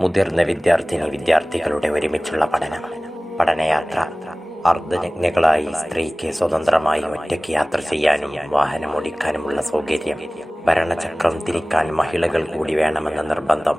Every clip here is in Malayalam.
മുതിർന്ന വിദ്യാർത്ഥിനി വിദ്യാർത്ഥികളുടെ ഒരുമിച്ചുള്ള പഠനം. പഠനയാത്ര അർദ്ധനഗ്നകളായി സ്ത്രീക്ക് സ്വതന്ത്രമായി ഒറ്റയ്ക്ക് യാത്ര ചെയ്യാനും വാഹനം ഓടിക്കാനുമുള്ള സൗകര്യം ഭരണചക്രം തിരിക്കാൻ മഹിളകൾ കൂടി വേണമെന്ന നിർബന്ധം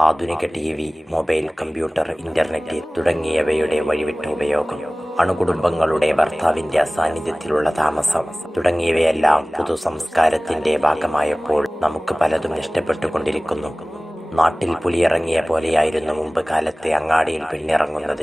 ആധുനിക T V mobile computer internet തുടങ്ങിയവയുടെ വഴിവിട്ട ഉപയോഗം അണുകുടുംബങ്ങളുടെ ഭർത്താവിന്റെ സാന്നിധ്യത്തിലുള്ള താമസം തുടങ്ങിയവയെല്ലാം പുതു സംസ്കാരത്തിന്റെ ഭാഗമായപ്പോൾ നമുക്ക് പലതും നഷ്ടപ്പെട്ടുകൊണ്ടിരിക്കുന്നു. നാട്ടിൽ പുലിയിറങ്ങിയ പോലെയായിരുന്നു മുമ്പ് കാലത്തെ അങ്ങാടിയിൽ പിന്നിറങ്ങുന്നത്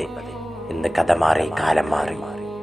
ഇന്ന് കഥ മാറി കാലം മാറി.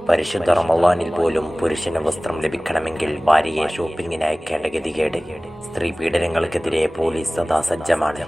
പരിശുദ്ധ റമവാനിൽ പോലും പുരുഷന് വസ്ത്രം ലഭിക്കണമെങ്കിൽ ഭാര്യയെ ഷോപ്പിങ്ങിന് അയക്കേണ്ട ഗതികേട്. സ്ത്രീ പീഡനങ്ങൾക്കെതിരെ പോലീസ് സദാ സജ്ജമാണ്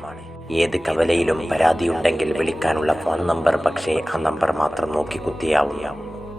ഏത് കവലയിലും പരാതിയുണ്ടെങ്കിൽ വിളിക്കാനുള്ള ഫോൺ നമ്പർ പക്ഷേ ആ നമ്പർ മാത്രം നോക്കി കുത്തിയാവുന്നു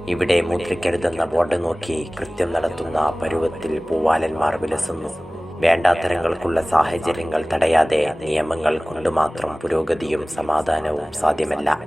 ഇവിടെ മൂത്രിക്കരുതെന്ന ബോർഡ് നോക്കി കൃത്യം നടത്തുന്ന പരുവത്തിൽ പൂവാലന്മാർ വിലസുന്നു. വേണ്ടാത്തരങ്ങൾക്കുള്ള സാഹചര്യങ്ങൾ തടയാതെ നിയമങ്ങൾ കൊണ്ട് മാത്രം പുരോഗതിയും സമാധാനവും സാധ്യമല്ല.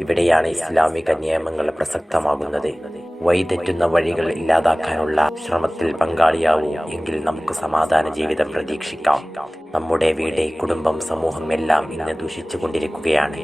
ഇവിടെയാണ് ഇസ്ലാമിക നിയമങ്ങൾ പ്രസക്തമാകുന്നത്. വഴിതെറ്റുന്ന വഴികൾ ഇല്ലാതാക്കാനുള്ള ശ്രമത്തിൽ പങ്കാളിയാവൂ എങ്കിൽ നമുക്ക് സമാധാന ജീവിതം പ്രതീക്ഷിക്കാം. നമ്മുടെ വീട് കുടുംബം സമൂഹം എല്ലാം ഇന്ന് ദൂഷിച്ചു കൊണ്ടിരിക്കുകയാണ്.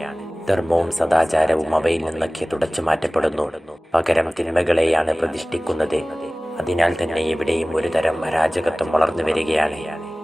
ധർമ്മവും സദാചാരവും അവയിൽ നിന്നൊക്കെ തുടച്ചു മാറ്റപ്പെടുന്നു. പകരം തിന്മകളെയാണ് പ്രതിഷ്ഠിക്കുന്നത്. അതിനാൽ തന്നെ ഇവിടെയും ഒരു തരം അരാജകത്വം വളർന്നു വരികയാണ്.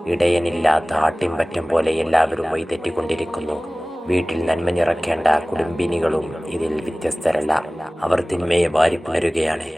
ഇടയനില്ലാത്ത ആട്ടിൻപറ്റം പോലെ എല്ലാവരും വൈതെറ്റിക്കൊണ്ടിരിക്കുന്നു വീട്ടിൽ നന്മ നിറക്കേണ്ട കുടുംബിനികളും ഇതിൽ വ്യത്യസ്തരല്ല. അവർ തിന്മയെ വാരിപ്പുണരുകയാണ്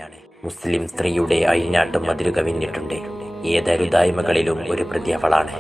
മുസ്ലിം സ്ത്രീയുടെ അഴിഞ്ഞാട്ടം മതിരു കവിഞ്ഞിട്ടുണ്ട് ഏതരുതായ്മകളിലും ഒരു പ്രതി അവളാണ്.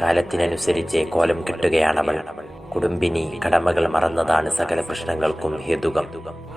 കാലത്തിനനുസരിച്ച് കോലം കെട്ടുകയാണവൾ കുടുംബിനി കടമകൾ മറന്നതാണ് സകല പ്രശ്നങ്ങൾക്കും ഹേതുകം.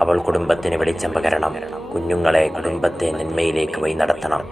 അവൾ കുടുംബത്തിന് വെളിച്ചം പകരണം. കുഞ്ഞുങ്ങളെ കുടുംബത്തെ നന്മയിലേക്ക് വഴി നടത്തണം.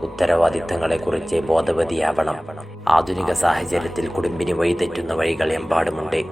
ഉത്തരവാദിത്തങ്ങളെക്കുറിച്ച് ബോധവതിയാവണം. ആധുനിക സാഹചര്യത്തിൽ കുടുംബിനി വഴിതെറ്റുന്ന വഴികൾ എമ്പാടുമുണ്ട്.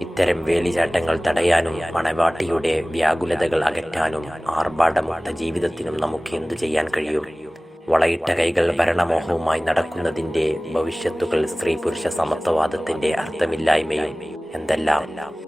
ഇത്തരം വേലിചാട്ടങ്ങൾ തടയാനും മണവാട്ടിയുടെ വ്യാകുലതകൾ അകറ്റാനും ആർഭാടമുട്ട ജീവിതത്തിനും നമുക്ക് എന്തു ചെയ്യാൻ കഴിയും? വളയിട്ട കൈകൾ ഭരണമോഹവുമായി നടക്കുന്നതിന്റെ ഭവിഷ്യത്തുകൾ സ്ത്രീ പുരുഷ സമത്വവാദത്തിന്റെ അർത്ഥമില്ലായ്മയും എന്തെല്ലാം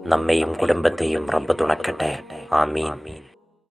നമ്മെയും കുടുംബത്തെയും റബ്ബ് തുണക്കട്ടെ. ആമീൻ.